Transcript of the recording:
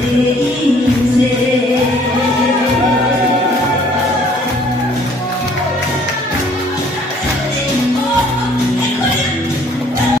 You.